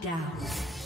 down.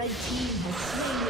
Red team has slain